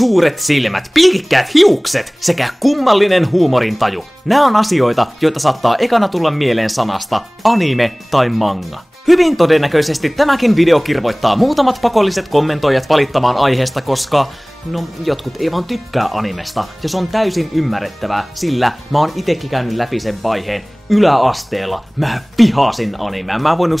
suuret silmät, pilkikkäät hiukset sekä kummallinen huumorintaju. Nämä on asioita, joita saattaa ekana tulla mieleen sanasta anime tai manga. Hyvin todennäköisesti tämäkin video kirvoittaa muutamat pakolliset kommentoijat valittamaan aiheesta, koska No, jotkut ei vaan tykkää animesta, ja se on täysin ymmärrettävää, sillä mä oon itekin käynyt läpi sen vaiheen, yläasteella mä pihasin animea. Mä en voinut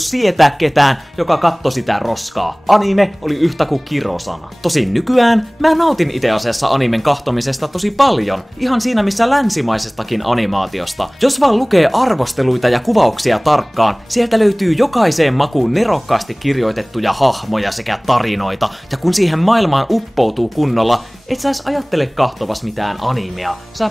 sietää ketään, joka katto sitä roskaa. Anime oli yhtä kuin kirosana. Tosin nykyään mä nautin itse asiassa animen kahtomisesta tosi paljon. Ihan siinä missä länsimaisestakin animaatiosta. Jos vaan lukee arvosteluita ja kuvauksia tarkkaan, sieltä löytyy jokaiseen makuun nerokkaasti kirjoitettuja hahmoja sekä tarinoita. Ja kun siihen maailmaan uppoutuu kunnolla, et sä ajattele kahtovas mitään animea. Sä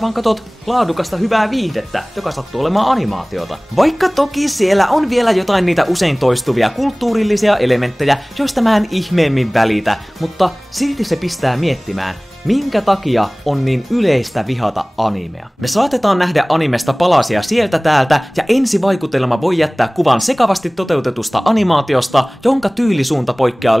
vaan katot laadukasta hyvää viihdettä, joka sattuu olemaan animaatiota. Vaikka toki siellä on vielä jotain niitä usein toistuvia kulttuurillisia elementtejä, joista mä en ihmeemmin välitä, mutta silti se pistää miettimään, Minkä takia on niin yleistä vihata animea? Me saatetaan nähdä animesta palasia sieltä täältä, ja ensivaikutelma voi jättää kuvan sekavasti toteutetusta animaatiosta, jonka tyylisuunta poikkeaa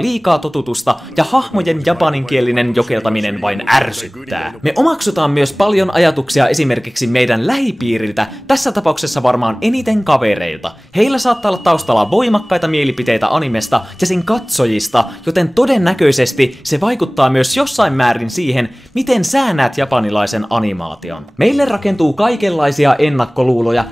liikaa totutusta, ja hahmojen japaninkielinen jokeltaminen vain ärsyttää. Me omaksutaan myös paljon ajatuksia esimerkiksi meidän lähipiiriltä, tässä tapauksessa varmaan eniten kavereilta. Heillä saattaa olla taustalla voimakkaita mielipiteitä animesta ja sen katsojista, joten todennäköisesti se vaikuttaa myös jossain määrin siihen, siihen, miten sä näet japanilaisen animaation. Meille rakentuu kaikenlaisia ennakkoluuloja,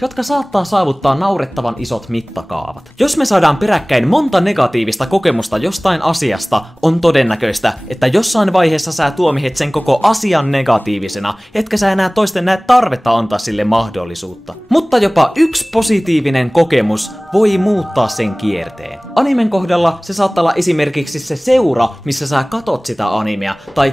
jotka saattaa saavuttaa naurettavan isot mittakaavat. Jos me saadaan peräkkäin monta negatiivista kokemusta jostain asiasta, on todennäköistä, että jossain vaiheessa sä tuomihet sen koko asian negatiivisena, etkä sä enää toisten näe tarvetta antaa sille mahdollisuutta. Mutta jopa yksi positiivinen kokemus voi muuttaa sen kierteen. Animen kohdalla se saattaa olla esimerkiksi se seura, missä sä katot sitä animea, tai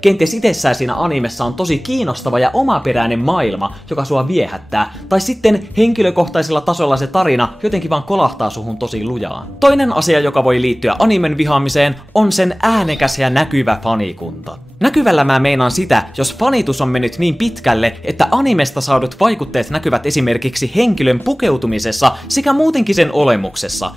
kenties kenties itsessään siinä animessa on tosi kiinnostava ja omaperäinen maailma, joka sua viehättää, tai sitten henkilökohtaisella tasolla se tarina jotenkin vaan kolahtaa suhun tosi lujaa. Toinen asia, joka voi liittyä animen vihaamiseen, on sen äänekäs ja näkyvä fanikunta. Näkyvällä mä meinaan sitä, jos fanitus on mennyt niin pitkälle, että animesta saadut vaikutteet näkyvät esimerkiksi henkilön pukeutumisessa sekä muutenkin sen olemuksessa.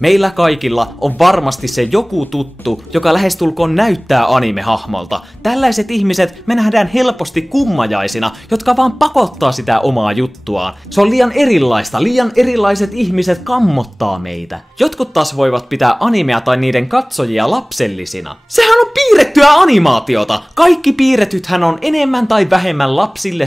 Meillä kaikilla on varmasti se joku tuttu, joka lähestulkoon näyttää anime-hahmolta. Tällaiset ihmiset me nähdään helposti kummajaisina, jotka vaan pakottaa sitä omaa juttuaan. Se on liian erilaista, liian erilaiset ihmiset kammottaa meitä. Jotkut taas voivat pitää animea tai niiden katsojia lapsellisina. Sehän on piirrettyä animaatiota! Kaikki piirretythän on enemmän tai vähemmän lapsille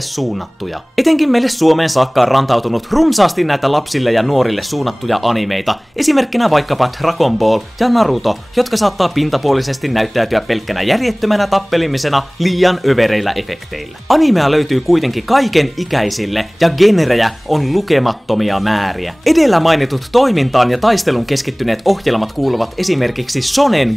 suunnattuja. Etenkin meille Suomeen saakka on rantautunut runsaasti näitä lapsille ja nuorille suunnattuja animeita, esimerkkinä vaikkapa Dragon Ball ja Naruto, jotka saattaa pintapuolisesti näyttäytyä pelkkänä järjettömänä tappelimisena liian övereillä efekteillä. Animea löytyy kuitenkin kaiken ikäisille ja genrejä on lukemattomia määriä. Edellä mainitut toimintaan ja taistelun keskittyneet ohjelmat kuuluvat esimerkiksi shonen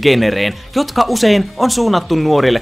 genereen, jotka usein on suunnattu nuorille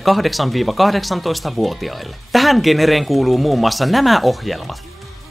8-18-vuotiaille. Tähän genereen kuuluu muun muassa nämä ohjelmat.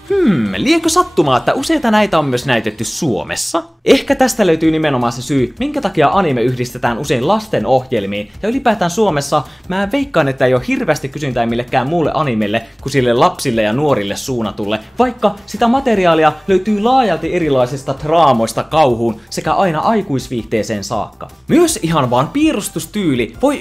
Hmm, liekö sattumaa, että useita näitä on myös näytetty Suomessa? Ehkä tästä löytyy nimenomaan se syy, minkä takia anime yhdistetään usein lasten ohjelmiin, ja ylipäätään Suomessa mä veikkaan, että ei ole hirveästi kysyntää millekään muulle animelle kuin sille lapsille ja nuorille suunnatulle, vaikka sitä materiaalia löytyy laajalti erilaisista draamoista kauhuun sekä aina aikuisviihteeseen saakka. Myös ihan vaan piirustustyyli voi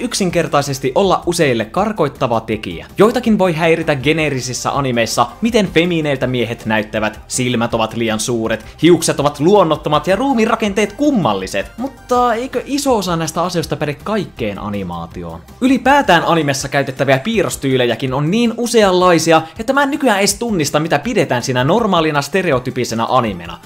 yksinkertaisesti olla useille karkoittava tekijä. Joitakin voi häiritä geneerisissä animeissa, miten femineiltä miehet näyttävät, silmät ovat liian suuret, hiukset ovat luonnottomat ja ruumirakenteet kummalliset. Mutta eikö iso osa näistä asioista päde kaikkeen animaatioon? Ylipäätään animessa käytettäviä piirrostyylejäkin on niin useanlaisia, että mä en nykyään edes tunnista, mitä pidetään siinä normaalina stereotypisena animena.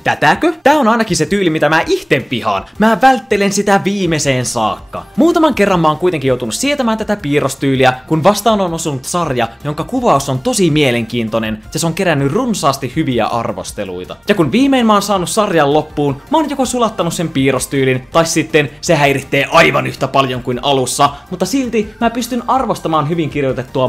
Tätäkö? Tää on ainakin se tyyli, mitä mä ihten pihaan. Mä välttelen sitä viimeiseen saakka. Muutaman kerran mä oon kuitenkin joutunut sietämään tätä piirrostyyliä, kun vastaan on osunut sarja, jonka kuvaus on tosi mielenkiintoinen ja se on kerännyt runsaasti hyviä arvosteluita. Ja kun viimein mä oon saanut sarjan loppuun, mä oon joko sulattanut sen piirrostyylin, tai sitten se häiritsee aivan yhtä paljon kuin alussa, mutta silti mä pystyn arvostamaan hyvin kirjoitettua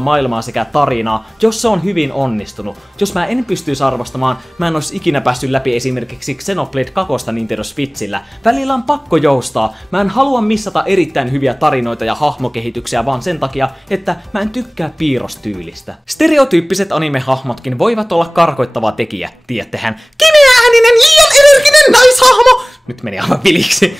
maailmaa sekä tarinaa, jos se on hyvin onnistunut. Jos mä en pystyisi arvostamaan, mä en olisi ikinä päässyt läpi esimerkiksi Xenoblade 2 Nintendo Switchillä. Välillä on pakko joustaa, mä en halua missata erittäin hyviä tarinoita ja hahmokehityksiä vaan sen takia, että mä en tykkää piirrostyylistä. Stereotyyppiset anime-hahmotkin voivat olla karkoittava tekijä, tiettehän. Kimeä ääninen, liian energinen naishahmo! nyt meni aivan viliksi.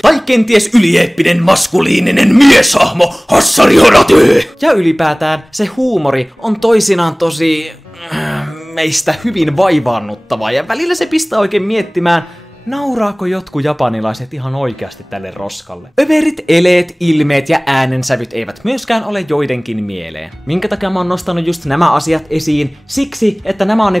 Tai kenties ylieeppinen maskuliininen mieshahmo, Hassari Horate! Ja ylipäätään se huumori on toisinaan tosi... äh, meistä hyvin vaivaannuttavaa ja välillä se pistää oikein miettimään, Nauraako jotkut japanilaiset ihan oikeasti tälle roskalle? Överit, eleet, ilmeet ja äänensävyt eivät myöskään ole joidenkin mieleen. Minkä takia mä oon nostanut just nämä asiat esiin? Siksi, että nämä on ne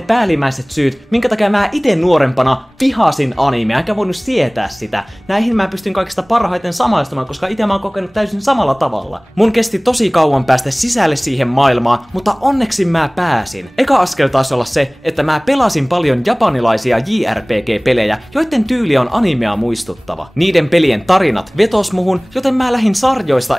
päällimmäiset syyt, minkä takia mä itse nuorempana vihasin anime, enkä voinut sietää sitä. Näihin mä pystyn kaikista parhaiten samaistumaan, koska itse mä oon kokenut täysin samalla tavalla. Mun kesti tosi kauan päästä sisälle siihen maailmaan, mutta onneksi mä pääsin. Eka askel taisi olla se, että mä pelasin paljon japanilaisia JRPG-pelejä, joiden tyyli on animea muistuttava. Niiden pelien tarinat vetos muhun, joten mä lähdin sarjoista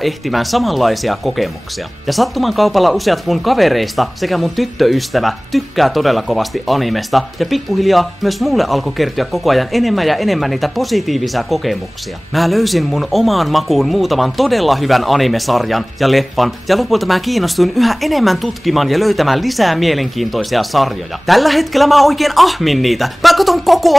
ehtimään samanlaisia kokemuksia. Ja sattuman kaupalla useat mun kavereista sekä mun tyttöystävä tykkää todella kovasti animesta, ja pikkuhiljaa myös mulle alkoi kertyä koko ajan enemmän ja enemmän niitä positiivisia kokemuksia. Mä löysin mun omaan makuun muutaman todella hyvän animesarjan ja leffan, ja lopulta mä kiinnostuin yhä enemmän tutkimaan ja löytämään lisää mielenkiintoisia sarjoja. Tällä hetkellä mä oikein ahmin niitä. Mä katon koko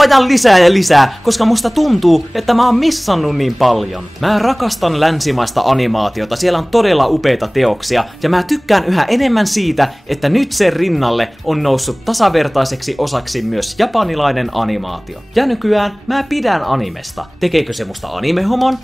ajan lisää ja lisää, koska musta tuntuu, että mä oon missannut niin paljon. Mä rakastan länsimaista animaatiota, siellä on todella upeita teoksia, ja mä tykkään yhä enemmän siitä, että nyt sen rinnalle on noussut tasavertaiseksi osaksi myös japanilainen animaatio. Ja nykyään mä pidän animesta. Tekeekö se musta animehomon?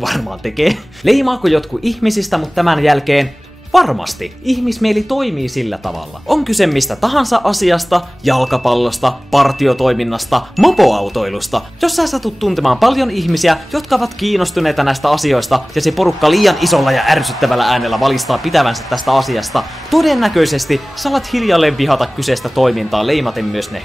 Varmaan tekee. Leimaako jotkut ihmisistä, mutta tämän jälkeen Varmasti, ihmismieli toimii sillä tavalla. On kyse mistä tahansa asiasta, jalkapallosta, partiotoiminnasta, mopoautoilusta. Jos sä satut tuntemaan paljon ihmisiä, jotka ovat kiinnostuneita näistä asioista, ja se porukka liian isolla ja ärsyttävällä äänellä valistaa pitävänsä tästä asiasta, todennäköisesti sä alat hiljalleen vihata kyseistä toimintaa leimaten myös ne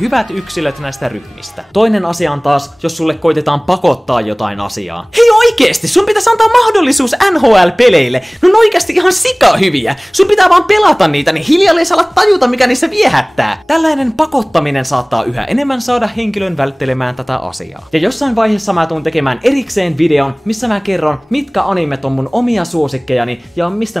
hyvät yksilöt näistä ryhmistä. Toinen asia on taas, jos sulle koitetaan pakottaa jotain asiaa. Hei oikeesti, sun pitäisi antaa mahdollisuus NHL-peleille. No oikeasti ihan sika hyviä. Sun pitää vaan pelata niitä, niin hiljalleen sä alat tajuta, mikä niissä viehättää. Tällainen pakottaminen saattaa yhä enemmän saada henkilön välttelemään tätä asiaa. Ja jossain vaiheessa mä tuun tekemään erikseen videon, missä mä kerron, mitkä animet on mun omia suosikkejani ja mistä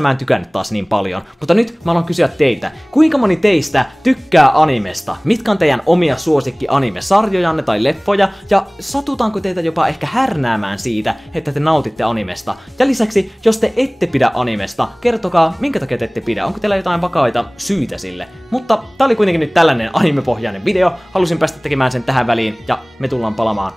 mä en tykännyt taas niin paljon. Mutta nyt mä haluan kysyä teitä, kuinka moni teistä tykkää animesta? Mitkä on teidän omia suosikki anime-sarjojanne tai leffoja? Ja satutaanko teitä jopa ehkä härnäämään siitä, että te nautitte animesta? Ja lisäksi, jos te ette pidä animesta, kertokaa, minkä takia te ette pidä. Onko teillä jotain vakaita syitä sille? Mutta tää oli kuitenkin nyt tällainen animepohjainen video. Halusin päästä tekemään sen tähän väliin ja me tullaan palaamaan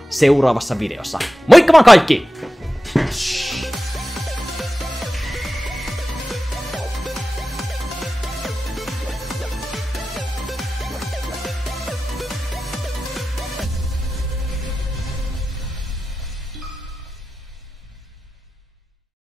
seuraavassa videossa. Moikka vaan kaikki!